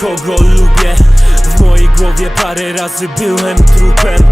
kogo lubię. W mojej głowie parę razy byłem trupem.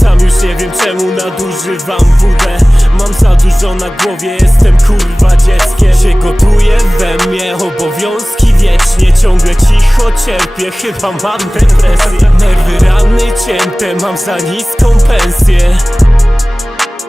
Sam już nie wiem czemu nadużywam wódę. Mam za dużo na głowie, jestem kurwa dzieckiem. Się gotuje we mnie obowiązki wiecznie. Ciągle cicho cierpię, chyba mam depresję. Nerwy rany cięte, mam za niską pensję.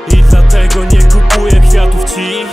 I dlatego nie kupuję kwiatów ci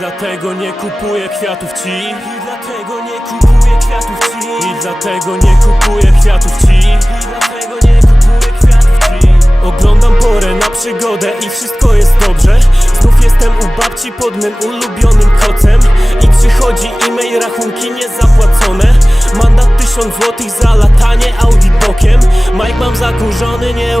dlatego nie kupuję kwiatów ci. I dlatego nie kupuję kwiatów ci. I dlatego nie kupuję kwiatów ci. I dlatego nie kupuję kwiatów ci. Oglądam porę na przygodę i wszystko jest dobrze. Znów jestem u babci pod mym ulubionym kocem. I przychodzi e-mail, rachunki niezapłacone. Mandat tysiąc złotych za latanie Audi bokiem Mike mam zakurzony, nie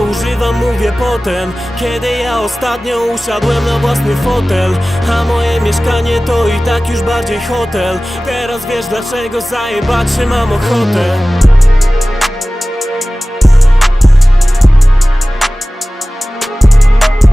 używam, mówię potem. Kiedy ja ostatnio usiadłem na własny fotel A moje mieszkanie to i tak już bardziej hotel. Teraz wiesz dlaczego zajebać się mam ochotę.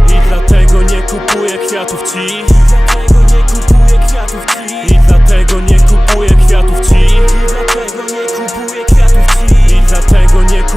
I dlatego nie kupuję kwiatów ci. I dlatego nie kupuję kwiatów ci. I dlatego nie kupuję kwiatów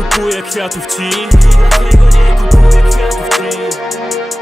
kupuję kwiatów ci. I dlatego nie kupuję kwiatów ci